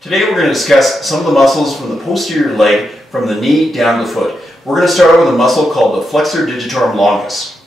Today we're going to discuss some of the muscles from the posterior leg from the knee down to the foot. We're going to start with a muscle called the flexor digitorum longus.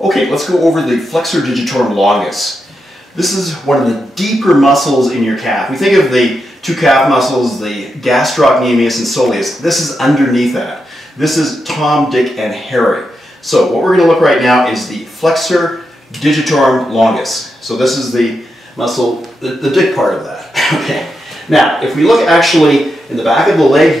Okay, let's go over the flexor digitorum longus. This is one of the deeper muscles in your calf. We think of the two calf muscles, the gastrocnemius and soleus. This is underneath that. This is Tom, Dick, and Harry. So what we're going to look right now is the flexor digitorum longus. So this is the muscle, the, the dick part of that. Okay. Now, if we look actually in the back of the leg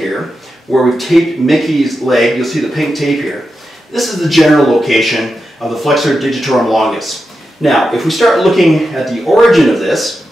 here, where we've taped Mickey's leg, you'll see the pink tape here. This is the general location of the flexor digitorum longus. Now, if we start looking at the origin of this,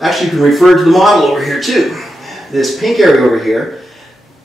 actually you can refer to the model over here too. This pink area over here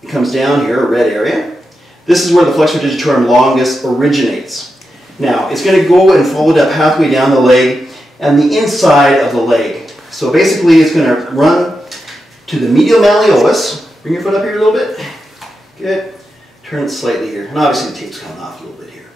comes down here, a red area. This is where the flexor digitorum longus originates. Now, it's going to go and follow that pathway down the leg and the inside of the leg. So basically it's going to run to the medial malleolus. Bring your foot up here a little bit. Good. Turn it slightly here. And obviously the tape's coming off a little bit here.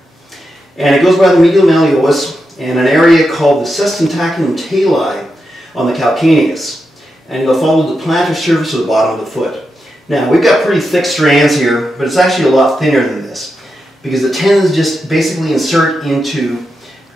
And it goes by the medial malleolus and an area called the sustentaculum tali on the calcaneus. And it'll follow the plantar surface of the bottom of the foot. Now we've got pretty thick strands here, but it's actually a lot thinner than this because the tendons just basically insert into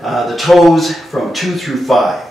uh, the toes from 2 through 5.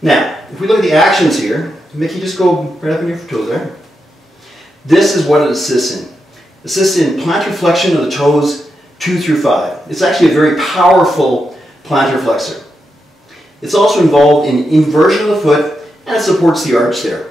Now, if we look at the actions here, Mickey, just go right up in your toes there. This is what it assists in. Assists in plantar flexion of the toes 2 through 5. It's actually a very powerful plantar flexor. It's also involved in inversion of the foot and it supports the arch there.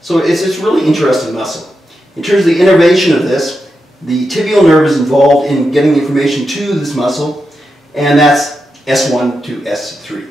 So it's, it's really interesting muscle. In terms of the innervation of this, the tibial nerve is involved in getting information to this muscle and that's S1 to S3.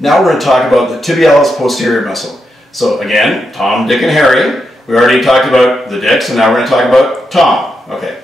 Now we're going to talk about the tibialis posterior muscle. So again, Tom, Dick, and Harry. We already talked about the dicks, and now we're going to talk about Tom. Okay.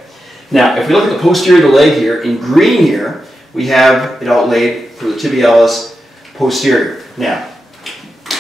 Now, if we look at the posterior of the leg here, in green here, we have it outlaid for the tibialis posterior. Now,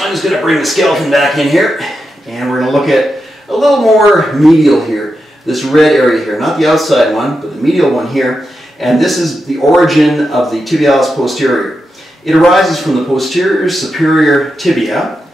I'm just going to bring the skeleton back in here, and we're going to look at a little more medial here. This red area here, not the outside one, but the medial one here. And this is the origin of the tibialis posterior. It arises from the posterior superior tibia,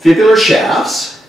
fibular shafts,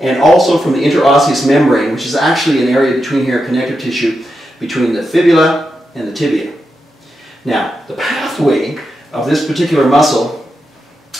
and also from the interosseous membrane, which is actually an area between here, connective tissue, between the fibula and the tibia. Now, the pathway of this particular muscle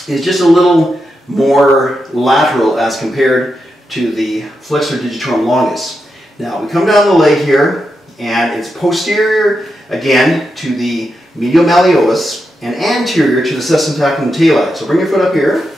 is just a little more lateral as compared to the flexor digitorum longus. Now, we come down the leg here, and it's posterior again to the medial malleolus and anterior to the sustentaculum tali. So bring your foot up here.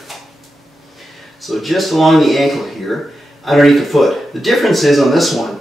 So just along the ankle here, underneath the foot. The difference is on this one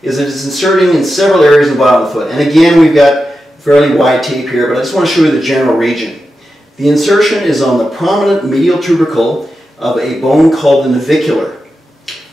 is that it's inserting in several areas of the bottom of the foot. And again, we've got fairly wide tape here, but I just want to show you the general region. The insertion is on the prominent medial tubercle of a bone called the navicular.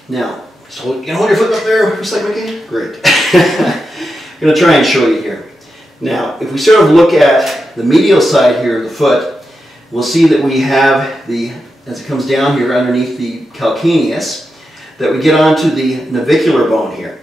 Now, so you can hold your foot up there just like Mickey? Great. I'm going to try and show you here. Now, if we sort of look at the medial side here of the foot, we'll see that we have the, as it comes down here underneath the calcaneus, that we get onto the navicular bone here.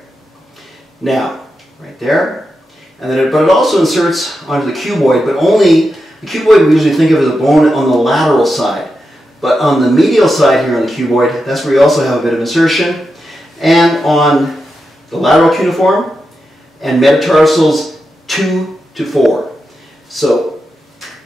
Now, right there, and then it, but it also inserts onto the cuboid, but only, the cuboid we usually think of as a bone on the lateral side. But on the medial side here on the cuboid, that's where you also have a bit of insertion and on the lateral cuneiform and metatarsals 2 to 4. So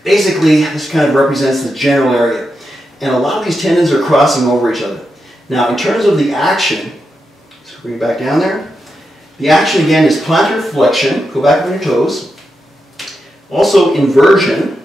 basically this kind of represents the general area. And a lot of these tendons are crossing over each other. Now in terms of the action, let's bring it back down there. The action again is plantar flexion, go back on your toes. Also inversion,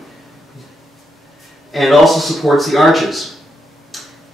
and also supports the arches.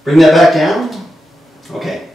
Bring that back down. Okay.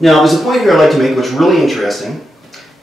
Now, there's a point here I'd like to make which is really interesting,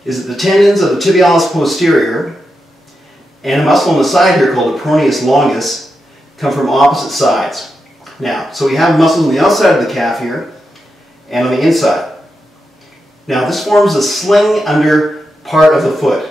is that the tendons of the tibialis posterior and a muscle on the side here called the peroneus longus come from opposite sides. Now, so we have muscles on the outside of the calf here and on the inside. Now, this forms a sling under part of the foot.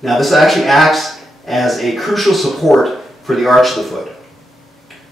Now, this actually acts as a crucial support for the arch of the foot.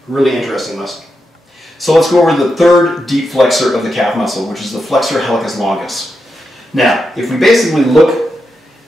Really interesting muscle. So let's go over the third deep flexor of the calf muscle, which is the flexor hallucis longus. Now, if we basically look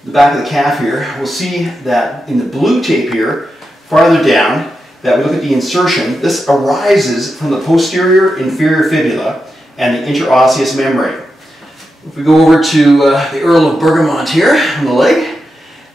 the back of the calf here, we'll see that in the blue tape here, farther down, that we look at the insertion, this arises from the posterior inferior fibula and the interosseous membrane. If we go over to uh, the Earl of Bergamont here on the leg,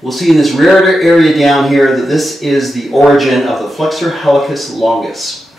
we'll see in this rare area down here that this is the origin of the flexor hallucis longus.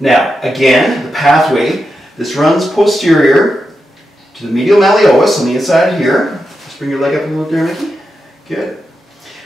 Now, again, the pathway, this runs posterior to the medial malleolus on the inside here. Just bring your leg up a little there, Mickey. Good.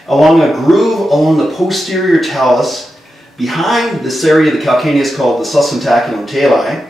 Along a groove along the posterior talus, behind this area of the calcaneus called the sustentaculum tali,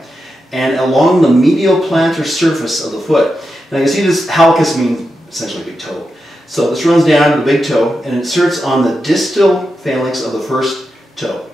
and along the medial plantar surface of the foot. Now you see this hallucis means essentially big toe. So this runs down to the big toe and inserts on the distal phalanx of the first toe.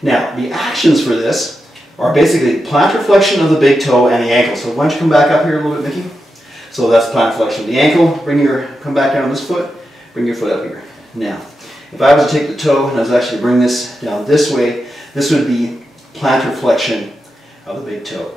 Now the actions for this are basically plantar flexion of the big toe and the ankle. So why don't you come back up here a little bit, Mickey? So that's plantar flexion of the ankle. Bring your, come back down on this foot. Bring your foot up here. Now, if I was to take the toe and I was actually bring this down this way, this would be plantar flexion of the big toe.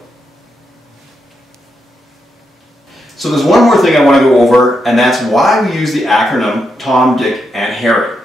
So there's one more thing I want to go over, and that's why we use the acronym Tom, Dick, and Harry.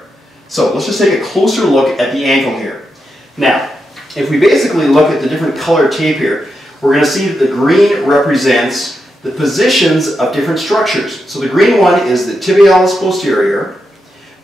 So let's just take a closer look at the ankle here. Now, if we basically look at the different color tape here, we're going to see that the green represents the positions of different structures. So the green one is the tibialis posterior.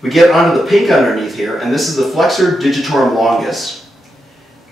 We get onto the pink underneath here, and this is the flexor digitorum longus.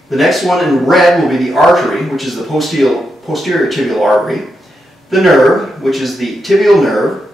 The next one in red will be the artery, which is the posterior, posterior tibial artery. The nerve, which is the tibial nerve.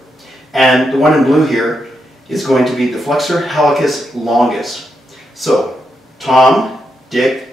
And the one in blue here is going to be the flexor hallucis longus. So, Tom, Dick,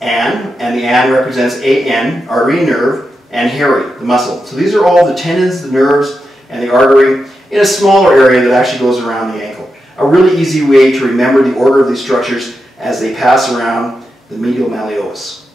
Ann, and the an represents AN, artery nerve, and Harry, the muscle. So these are all the tendons, the nerves, and the artery in a smaller area that actually goes around the ankle. A really easy way to remember the order of these structures as they pass around the medial malleolus.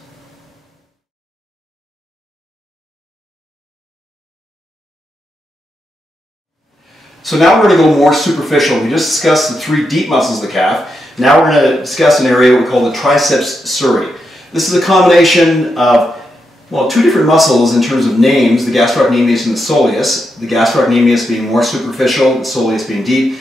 So now we're going to go more superficial. We just discussed the three deep muscles of the calf. Now we're going to discuss an area we call the triceps surae. This is a combination of, well, two different muscles in terms of names, the gastrocnemius and the soleus. The gastrocnemius being more superficial, the soleus being deep.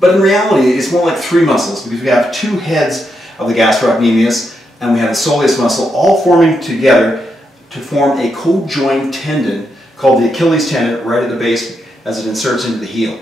But in reality, it's more like three muscles because we have two heads of the gastrocnemius and we have the soleus muscle all forming together to form a co-joined tendon called the Achilles tendon right at the base as it inserts into the heel.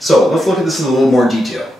So let's look at this in a little more detail.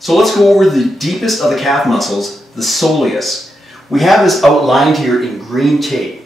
So let's go over the deepest of the calf muscles, the soleus. We have this outlined here in green tape.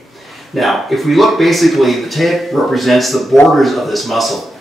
Now, if we look basically, the tape represents the borders of this muscle.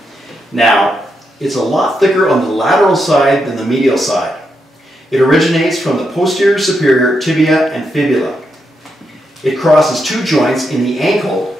Now, it's a lot thicker on the lateral side than the medial side. It originates from the posterior superior tibia and fibula. It crosses two joints in the ankle,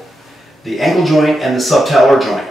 the ankle joint and the subtalar joint.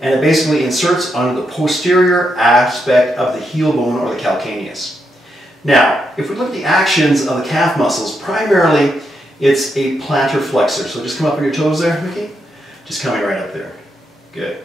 And it basically inserts onto the posterior aspect of the heel bone or the calcaneus. Now, if we look at the actions of the calf muscles, primarily it's a plantar flexor. So just come up on your toes there, Mickey. Just coming right up there. Good.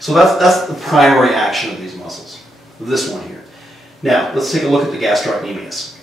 So that's, that's the primary action of these muscles. This one here. Now, let's take a look at the gastrocnemius.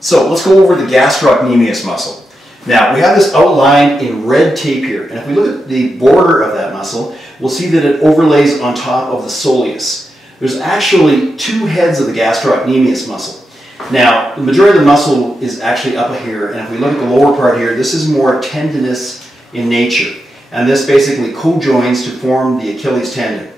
So let's go over the gastrocnemius muscle. Now, we have this outlined in red tape here, and if we look at the border of that muscle, we'll see that it overlays on top of the soleus. There's actually two heads of the gastrocnemius muscle. Now, the majority of the muscle is actually up here, and if we look at the lower part here, this is more tendinous in nature. And this basically co-joins to form the Achilles tendon.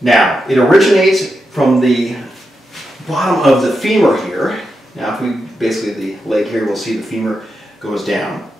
Now, it originates from the bottom of the femur here. Now if we, basically the leg here, we'll see the femur goes down.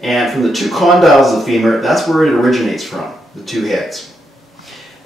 And from the two condyles of the femur, that's where it originates from, the two heads.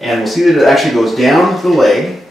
And we'll see that it actually goes down the leg,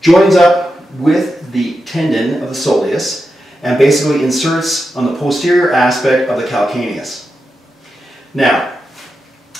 joins up with the tendon of the soleus, and basically inserts on the posterior aspect of the calcaneus. Now,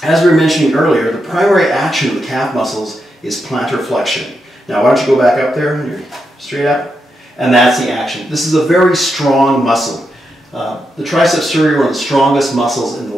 as we were mentioning earlier, the primary action of the calf muscles is plantar flexion. Now why don't you go back up there and you're straight up? And that's the action. This is a very strong muscle. Uh, the triceps surae are one of the strongest muscles in the